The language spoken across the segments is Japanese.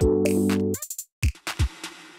Thank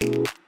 you.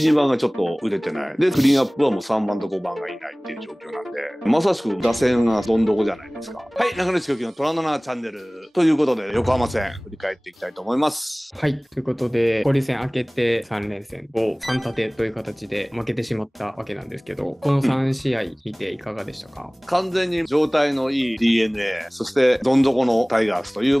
1、2番がちょっと売れてない。で、クリーンアップはもう3番と5番がいないっていう状況なんで、まさしく打線がどんどこじゃないですか。はい、中西清樹の虎の穴チャンネルということで、横浜戦振り返っていきたいと思います。はい。ということで、交流戦明けて3連戦を3立てという形で負けてしまったわけなんですけど、この3試合見ていかがでしたか、完全に状態のいい DNA、そしてどん底のタイガースという、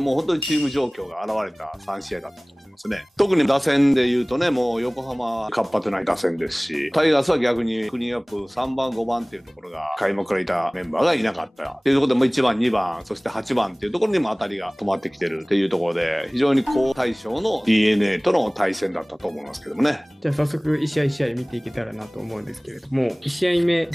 もう本当にチーム状況が現れた3試合だったと思いますね。特に打線で言うとね、もう横浜活発な打線ですし、タイガースは逆にクリーンアップ3番、5番っていうところが開幕からいたメンバーがいなかったっていうところでも1番、2番、そして8番っていうところにも当たりが止まってきてるっていうところで、非常に好対象の DNA との対戦だったと思いますけどもね。じゃあ早速1試合1試合見ていけたらなと思うんですけれども、1試合目1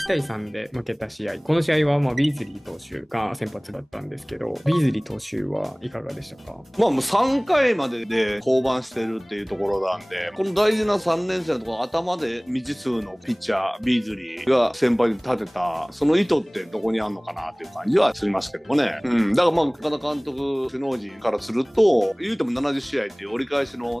対3で負けた試合、この試合はまあビーズリー投手が先発だったんですけど、ビーズリー投手はいかがでしたか？まあもう3回までで降板してるっていうところなんで、この大事な3年生のところ、頭で未知数のピッチャー、ビーズリーが先輩に立てた、その意図ってどこにあるのかなっていう感じはしますけどもね。うん。だからまあ、岡田監督、首脳陣からすると、言うても70試合っていう折り返しの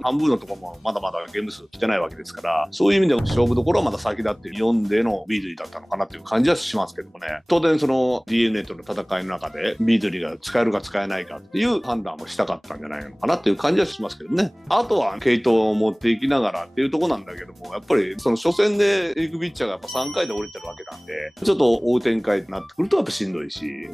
半分のところもまだまだゲーム数来てないわけですから、そういう意味では勝負どころはまだ先だって読んでのビーズリーだったのかなっていう感じはしますけどもね。当然その DNA との戦いの中で、ビーズリーが使えるか使えないかっていう判断もしたかったんじゃないのかなっていう感じはしますけどね。あとは系統を持っていきながらっていうところなんだけども、やっぱりその初戦で行くピッチャーがやっぱ3回で降りてるわけなんで、ちょっと追う展開になってくるとやっぱしんどいし、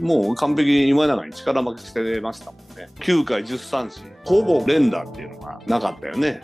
もう完璧に今永に力負けしてましたもんね。9回10三振、ほぼ連打っていうのがなかったよね。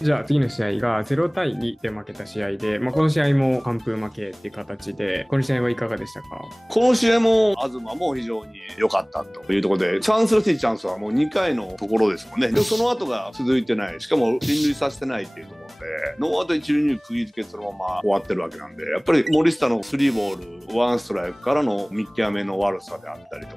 じゃあ次の試合が0対2で負けた試合で、まあ、この試合も完封負けっていう形で、この試合はいかがでしたか？この試合も東も非常に良かったというところで、チャンスらしいチャンスはもう2回のところですもんね。で、その後が続いてない、しかも進塁させてないっていうところで、ノーアウト一塁に釘付けそのまま終わってるわけなんで、やっぱり森下のスリーボール、ワンストライクからの見極めの悪さであったりと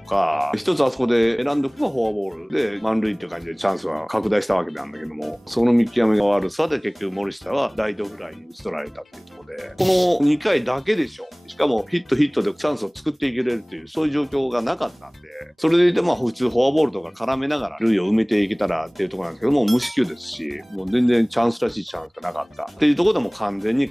か、一つあそこで選んでおけばフォアボールで満塁っていう感じでチャンスは拡大したわけなんだけども、その見極めの悪さで結局森下はライトフライに打ち取られたっていうところで、この2回だけでしょ。しかもヒットヒットでチャンスを作っていけれるという、そういう状況がなかったんで、それでいてまあ普通フォアボールとか絡めながら塁を埋めていけたらっていうところなんですけども、無四球ですし、もう全然チャンスらしいチャンスがなかったっていうところでも完全に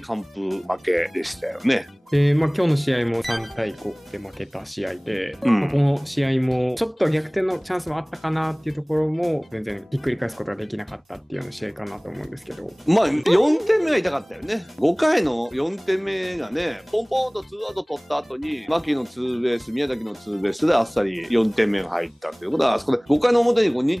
完封負けでしたよね。で、まあ、今日の試合も3対5で負けた試合で、うんまあこの試合もちょっと逆転のチャンスはあったかなっていうところも全然ひっくり返すことができなかったっていうような試合かなと思うんですけど、まあ4点目が痛かったよね。5回の4点目がね、ポンポンとツーアウト取った後に、牧のツーベース、宮崎のツーベースであっさり4点目が入ったということは、あそこで5回の表にこう2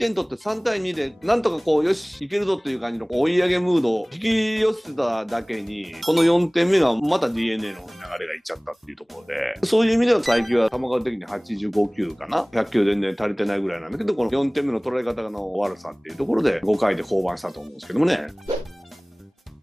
点取って3対2で、なんとかこう、よし、いけるぞという感じの追い上げムードを引き寄せただけに、この4点目がまた DNA の流れがいっちゃったっていうところで、そういう意味では最近は球数的に85球かな、100球全然足りてないぐらいなんだけど、この4点目の取られ方の悪さっていうところで5回で降板したと思うんですけどもね。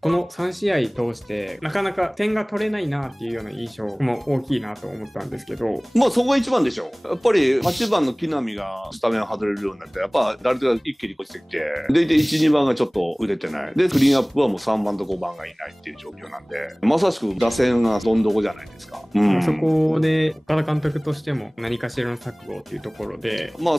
この3試合通してなかなか点が取れないなっていうような印象も大きいなと思ったんですけど、まあそこが一番でしょやっぱり8番の木浪がスタメン外れるようになってやっぱ誰とか一気に越してきてでいて12番がちょっと売れてない。でクリーンアップはもう3番と5番がいないっていう状況なんでまさしく打線がどんどこじゃないですか、うん。そこで岡田監督としても何かしらの錯誤っていうところで、まあ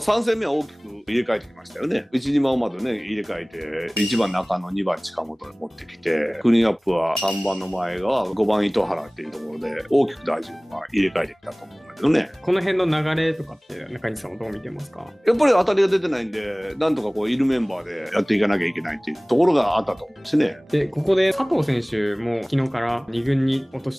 3戦目は大きく入れ替えてきましたよね。1、2番をまずね入れ替えて1番中野2番近本で持ってきてクリーンアップは3番の前が5番糸原っていうところで大きく打順は入れ替えてきたと思うんだけどね。この辺の流れとかって中西さんはどう見てますか？やっぱり当たりが出てないんで、なんとかこういるメンバーでやっていかなきゃいけないっていうところがあったと思うんですね。で、ここで佐藤選手も昨日から2軍に落とし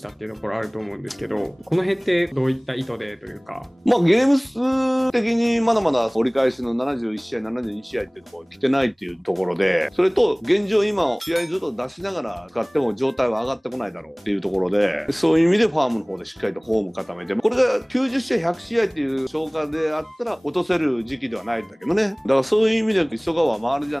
たっていうところあると思うんですけど、この辺ってどういった意図でというか、まあゲーム数的にまだまだ折り返しの71試合、72試合っていうところ来てないっていうところで、それと現状今試合ずっと出しながら使っても状態は上がってこないだろうっていうところで、そういう意味でファームの方でしっかりとフォーム固めて、これが90試合、100試合っていう消化であったら落とせる時期ではないんだけどね。だからそういう意味で磯川回るじゃ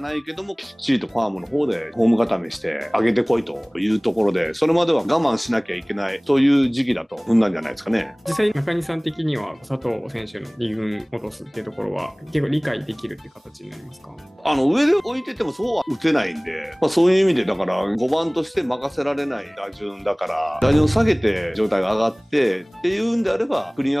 ないけども、きっちりとファームの方でフォーム固めして上げてこいというところで、それまでは我慢しなきゃいけないという時期だと踏んだんじゃないですかね。実際中西さん的には佐藤選手の2軍落とすっていうところは結構理解できるっていう形になりますか？あの上で置いててもそうは打てないんで、まあ、そういう意味でだから5番として任せられない打順だから打順を下げて状態が上がってっていうんであればクリーン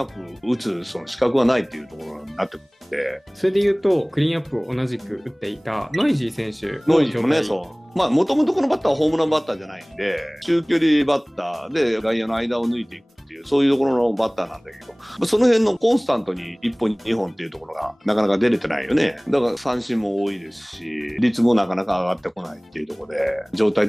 アップ打つその資格はないっていうところになってくるんで。それで言うとクリーンアップを同じく打っていたノイジー選手ノイジーもねそう。まあもともとこのバッターはホームランバッターじゃないんで中距離バッターで外野の間を抜いていくっていうそういうところのバッターなんだけどその辺のコンスタントに1本2本っていうところがなかなか出れてないよね。だから三振も多いですし率もなかなか上がってこないっていうところで状態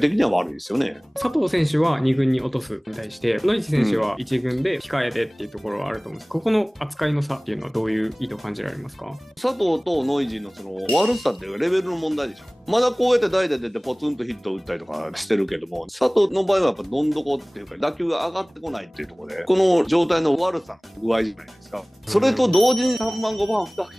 的には悪いですよね。佐藤選手は2軍に落とすに対して野市選手は1軍で控えでっていうところはあると思うんです、ここの扱いの差っていうのはどういう意図を感じられますか？佐藤とノイジーのその悪さっていうかレベルの問題でしょ。まだこうやって代で出てポツンとヒットを打ったりとかしてるけども佐藤の場合はやっぱどん底っていうか打球が上がってこないっていうところでこの状態の悪さの具合じゃないですか。それと同時に3番5番2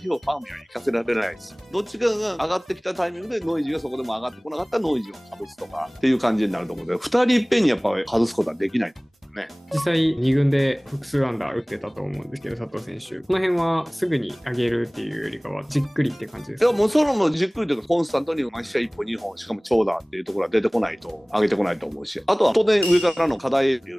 人をファームには行かせられないですどっちかが上がってきたタイミングでノイジーがそこでも上がってこなかったらノイジーを外すとかっていう感じになると思うので2人いっぺんにやっぱ外すことはできないね。実際2軍で複数アンダー打ってたと思うんですけど佐藤選手。この辺はすぐに上げるっていうよりかはじっくりって感じですか？いやもうそのもじっくりというかコンスタントに毎試合1本2本しかも長打っていうところは出てこないと上げてこないと思うしあとは当然上からの課題っていう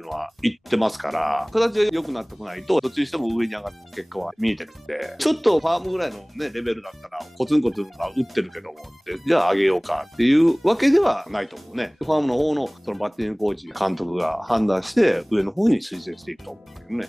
のは言ってますから形が良くなってこないとどっちにしても上に上がった結果は見えてるんでちょっとファームぐらいのねレベルだったらコツンコツンが打ってるけどもってじゃあ上げようかっていうわけではないと思うね。ファームの方のそのバッティングコーチ監督が判断して上の方に推薦していくと思うんだけどね。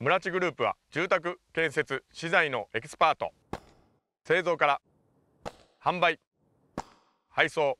村地グループは住宅建設資材のエキスパート。製造から販売配送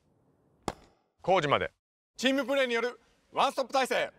工事まで。チームプレーによるワンストップ体制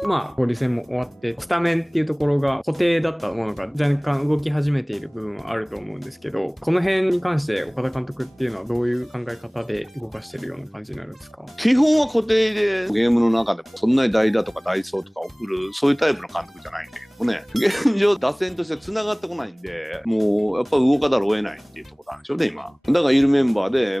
まあ、交流戦も終わって、スタメンっていうところが固定だったものが若干動き始めている部分はあると思うんですけど、この辺に関して岡田監督っていうのはどういう考え方で動かしてるような感じになるんですか？基本は固定でゲームの中でもそんなに代打とか代走とか送るそういうタイプの監督じゃないんだけどもね。現状打線として繋がってこないんでもうやっぱ動かざるを得ないっていうところなんでしょうね今。だからいるメンバーで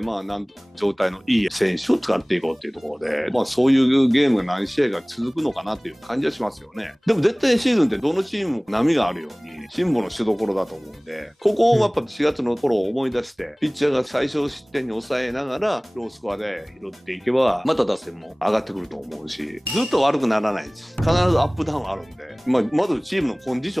まあなんと状態のいい選手を使っていこうっていうところでまあそういうゲームが何試合が続くのかなっていう感じはしますよね。でも絶対シーズンってどのチームも波があるように辛抱のしどころだと思うんでここをやっぱ4月の頃を思い出してピッチャーが最小失点に抑えながらロースコアで拾っていけばまた打線も上がってくると思うしずっと悪くならないです。必ずアップダウンあるんで、まあ、まずチームのコンディシ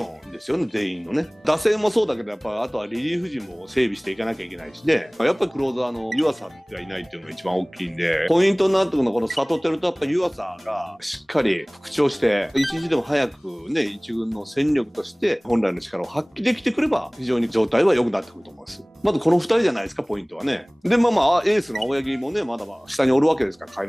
ョンですよね全員のね。打線もそうだけどやっぱあとはリリーフ陣も整備していかなきゃいけないしね。やっぱりクローザーの湯浅がいないっていうのが一番大きいんでポイントになってくるのはこの佐藤輝とやっぱ湯浅がしっかり復調して一時でも早くね一軍の戦力として本来の力を発揮できてくれば非常に状態は良くなってくると思いますまずこの2人じゃないですかポイントはねでまあまあエースの青柳もねまだまだ下におるわけですから開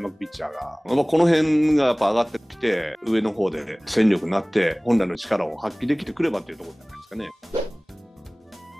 幕ピッチャーが、まあ、この辺がやっぱ上がってきて上の方で戦力になって本来の力を発揮できてくればっていうところじゃないですかね。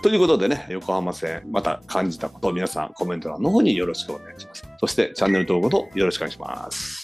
ということでね、横浜戦、また感じたことを皆さんコメント欄の方によろしくお願いします。そしてチャンネル登録とよろしくお願いします。